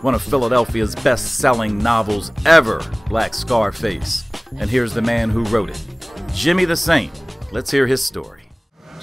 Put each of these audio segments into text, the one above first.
One of Philadelphia's best selling novels ever, Black Scarface. And here's the man who wrote it Jimmy the Saint. Let's hear his story.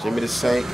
Jimmy the Saint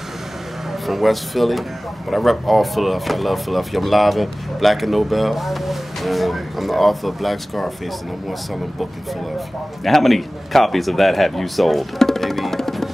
from West Philly, but I rep all Philadelphia. I love Philadelphia. I'm live in Black and Nobel. And I'm the author of Black Scarface, and I'm the number one selling book in Philadelphia. Now, how many copies of that have you sold? Maybe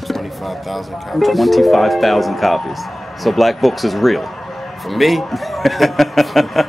25,000 copies. 25,000 copies. So Black Books is real. For me,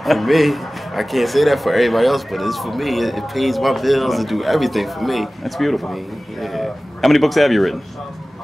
for me, I can't say that for everybody else, but it's for me. It, it pays my bills and do everything for me. That's beautiful. I mean, yeah, How many books have you written?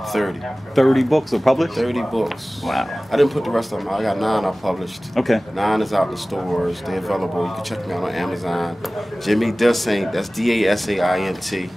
30. 30 books are published? 30 books. Wow. I didn't put the rest of them out. I got nine I published. Okay. Nine is out in the stores. They're available. You can check me out on Amazon. Jimmy Dasaint. That's D A S A I N T.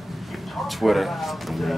Twitter. I mean,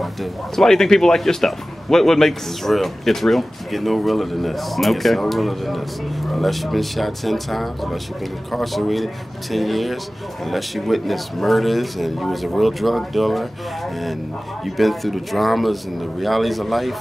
I do. So why do you think people like your stuff? What what makes It's real. It's real. You get no realer than this. Okay. It's no realer than this. Unless you've been shot 10 times, unless you've been incarcerated for 10 years, unless you witnessed murders and you was a real drug dealer and you've been through the dramas and the realities of life,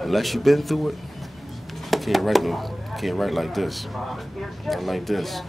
unless you've been through it, you can't write no, can't write like this. Not like this.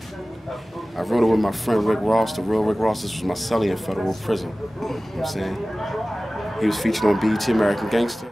I wrote it with my friend Rick Ross, the real Rick Ross. This was my cellie in federal prison. You know what I'm saying? He was featured on BET American Gangster.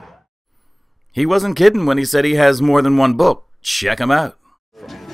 He wasn't kidding when he said he has more than one book. Check him out.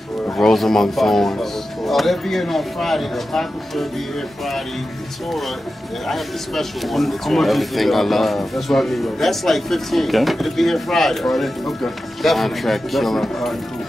Rose Among Thorns. Oh, they'll be in on Friday. The Apocrypha will be here Friday. The Torah, I have the special one. The Torah. Everything I love. That's what I need. That's like 15. Okay. It'll be here Friday. Friday? Okay. Definitely. Contract Killer. All right, cool.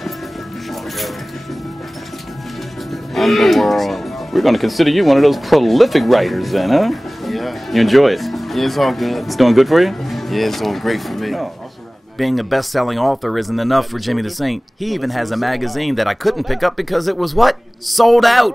Underworld. We're going to consider you one of those prolific writers then, huh? Yeah. You enjoy it. Yeah, it's all good. It's doing good for you? Yeah, it's doing great for me. Oh, Being a best selling author isn't enough for Jimmy the Saint. He even has a magazine that I couldn't pick up because it was what? Sold out!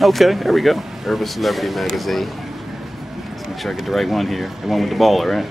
Okay, there we go. Urban Celebrity Magazine. Let's make sure I get the right one here. The one with the baller, right?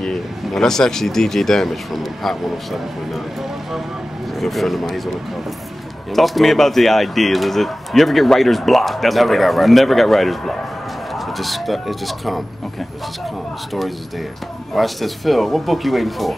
Yeah. No, that's actually DJ Damage from Hot 107.9. He's a Good friend of mine. He's on the cover. Yeah, Talk to me about the ideas. Is it you ever get writer's block? That's what Never they got writer's Never block. got writer's block. It just it just come. Okay. It just come. The stories is there. Watch this, Phil. What book you waiting for?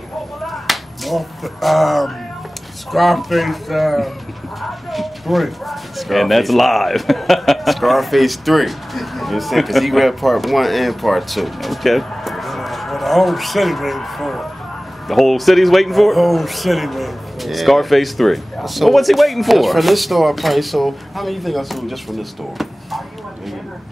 Um, Scarface uh, three. And that's live. Scarface three. You know what I'm saying? Because he read part one and part two. okay. What the whole city waiting for. The whole city's waiting for it? whole city waiting for. Yeah. Scarface 3. So- well, what's he waiting Just for? from this store, I probably sold. How many you think I sold just from this store?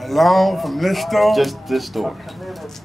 Alone from this store, Just this store.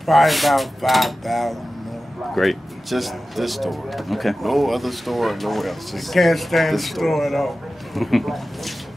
probably about five thousand more. Great. Just this store. Okay. No other store, nowhere else. Just Can't stand the this store at all.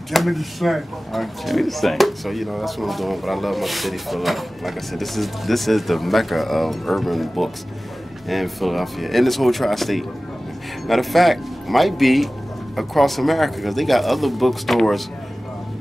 Give me the same. Give me the same. So you know that's what I'm doing. But I love my city, Philadelphia. Like I said, this is this is the mecca of urban books in Philadelphia and this whole tri-state. Matter of fact, might be across America because they got other bookstores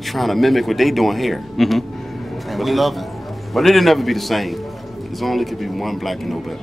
trying to mimic what they doing here. Mm-hmm. And we love it. But it'll never be the same. There's only could be one Black and Nobel.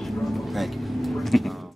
Thank you.